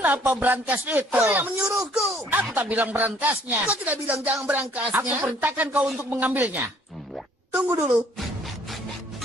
Kenapa berangkas itu? Kau yang menyuruhku. Aku tak bilang berangkasnya. Kau tidak bilang jangan Aku berangkasnya. perintahkan kau untuk mengambilnya. Tunggu dulu.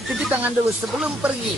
Cuci tangan dulu sebelum pergi.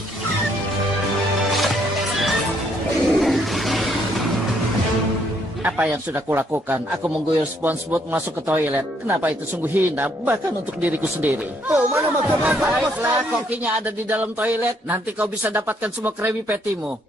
Apa yang sudah kulakukan? Aku mengguyur SpongeBob masuk ke toilet. Kenapa itu sungguh hina, bahkan untuk diriku sendiri. Oh, mana makan apa Baiklah, kokinya ada di dalam toilet. Nanti kau bisa dapatkan semua Krabby Patty-mu.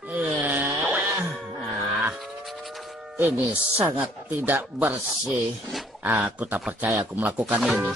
Ya, ah, ini sangat tidak bersih. Aku tak percaya aku melakukan ini.